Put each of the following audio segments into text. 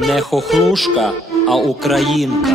Не хохлушка, а українка.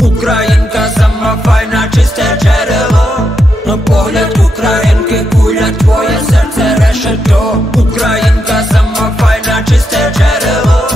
Українка сама файна, чисте джерело. На Погляд українки, куля, твоє серце решето. Українка сама файна, чисте джерело.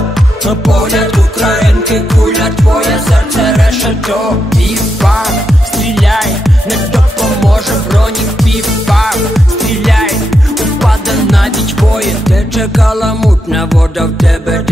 На Погляд українки, куля, твоє серце решето. Пів-пам, стріляй, не допоможе бронік пів-пам, стріляй, упаде навіть воїн. Ти чекала мутна вода, в тебе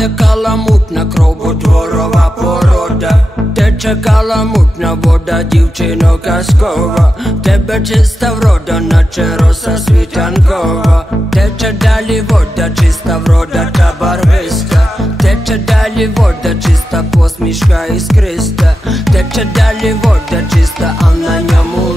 stane kalamutna mutna od tvorova poroda. Teče kalamutna voda divčino skova. Tebe čista vroda na čero sa svitankova Teče dalje voda čista vroda čabar vesta. Teče dalje voda čista posmiška iz krista. Teče dalje voda čista a na njemu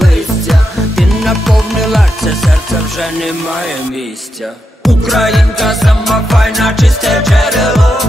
вже немає місця. Українка сама файна, чисте джерело.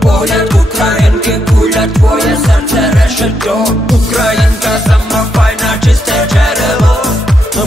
Погляд українки, куля, твоє серце решето. Українка сама файна, чисте джерело.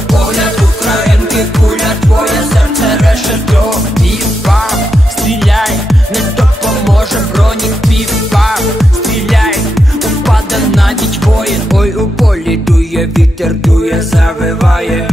Погляд українки, куля, твоє серце решето. Пів-пам, стріляй, не допоможе бронік пів-пам, стріляй, упаде на навіть воїн. Ой, у полі дує, вітер дує, завиває,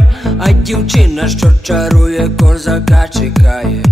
дівчина, що чарує, козака чекає.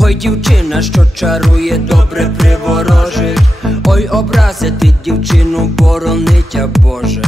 Ой, дівчина, що чарує, добре приворожить. Ой, образити дівчину, боронить, а Боже.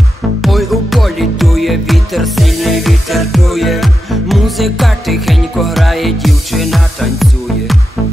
Ой, у полі дує, вітер, сильний вітер дує. Музика тихенько грає, дівчина танцює.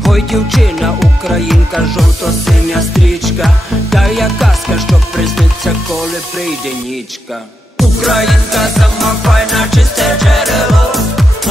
Ой, дівчина, українка, жовто-синя стрічка. Та я казка, що присниться, коли прийде нічка. Українка сама файна, чисте джерело.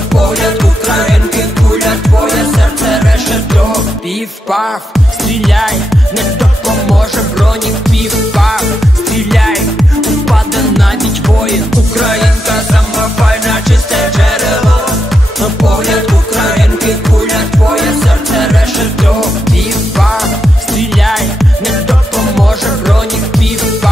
Погляд українки, куля, твоє серце решето. Пів-пав, стріляй, не допоможе броні, пів-пав, стріляй,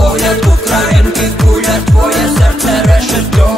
Погляд українки, куля, твоє серце решето.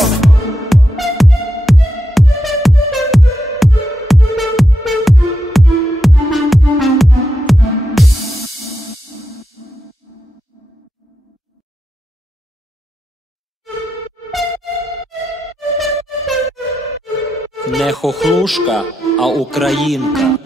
Не хохлушка, а українка.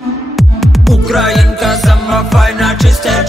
Українка сама файна, чисте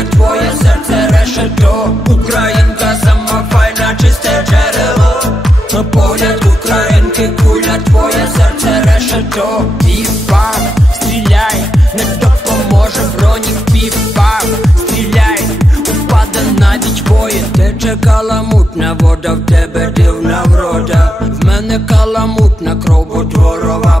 джерело. Погляд українки, куля, твоє серце решето. Пів-пам, стріляй, не допоможе бронік пів-пам, стріляй, упаде навіть воїн. чекала каламутна вода, в тебе дивна врода. В мене каламутна кров, бо дворова.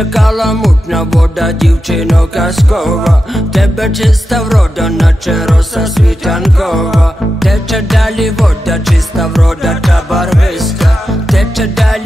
Тече каламутна вода, дівчино казкова. Тебе чиста врода, наче роса світанкова. Тече далі вода, чиста врода та барвиста. Тече далі